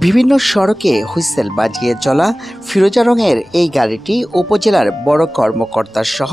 বিভিন্ন সড়কে হুইসেল বাজিয়ে চলা ফিরোজা রঙের এই গাড়িটি উপজেলার বড় কর্মকর্তা সহ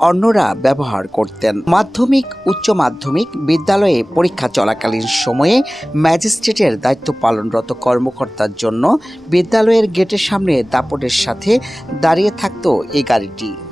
অন্যরা ব্যবহার করতেন। মাধ্যমিক, উচ্চ মাধ্যমিক বিদ্যালয়ে পরীক্ষা চলাকালীন সময়ে ম্যাজিস্ট্রেটের দায়িত্ব পালনরত কর্মকর্তার জন্য বিদ্যালয়ের গেটের সামনে দাপটের সাথে দাঁড়িয়ে থাকত এই গাড়িটি।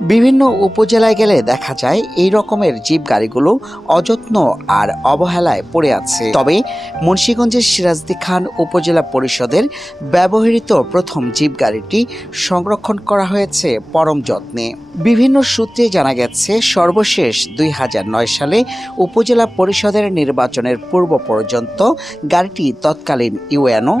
বিভিন্ন উপজেলায় গেলে দেখা যায় এই রকমের জিপ গাড়িগুলো অযত্ন আর অবহেলায় পড়ে আছে। তবে মুন্সীগঞ্জের সিরাজদি খান উপজেলা পরিষদের ব্যবহৃত প্রথম জিপ গাড়িটি সংরক্ষণ করা হয়েছে পরম যত্নে। বিভিন্ন সূত্রে জানা গেছে, সর্বশেষ দুই হাজার নয় সালে উপজেলা পরিষদের নির্বাচনের পূর্ব পর্যন্ত গাড়িটি তৎকালীন ইউএনও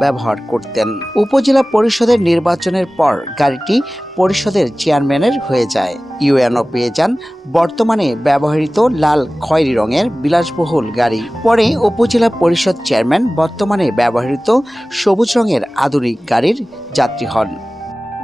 ব্যবহার করতেন। উপজেলা পরিষদের নির্বাচনের পর গাড়িটি পরিষদের চেয়ারম্যানের হয়ে যায়। ইউএনও পেয়ে যান বর্তমানে ব্যবহৃত লাল খয়েরি রঙের বিলাসবহুল গাড়ি। পরে উপজেলা পরিষদ চেয়ারম্যান বর্তমানে ব্যবহৃত সবুজ রঙের আধুনিক গাড়ির যাত্রী হন।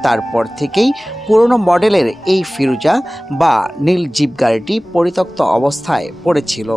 তারপর থেকেই পুরনো মডেলের এই ফিরুজা বা নীল জিপ গাড়িটি পরিত্যক্ত অবস্থায় পড়েছিল।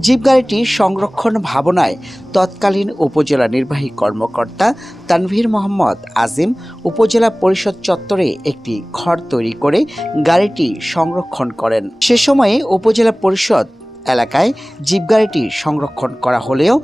জিপ গাড়িটি সংরক্ষণ ভাবনায় তৎকালীন উপজেলা নির্বাহী কর্মকর্তা তানভীর মোহাম্মদ আজিম উপজেলা পরিষদ চত্বরে একটি ঘর তৈরি করে গাড়িটি সংরক্ষণ করেন। সে সময়ে উপজেলা পরিষদ এলাকায় জিপ গাড়িটি সংরক্ষণ করা হলেও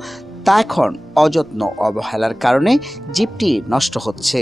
তা এখন অযত্ন অবহেলার কারণে জিপটি নষ্ট হচ্ছে।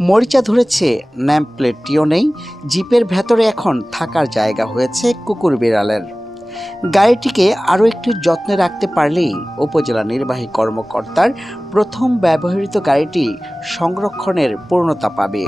মরিচা ধরেছে, ন্যাম প্লেটটিও নেই, জিপের ভেতরে এখন থাকার জায়গা হয়েছে কুকুর বিড়ালের। গাড়িটিকে আরও একটু যত্নে রাখতে পারলেই উপজেলা নির্বাহী কর্মকর্তার প্রথম ব্যবহৃত গাড়িটি সংরক্ষণের পূর্ণতা পাবে।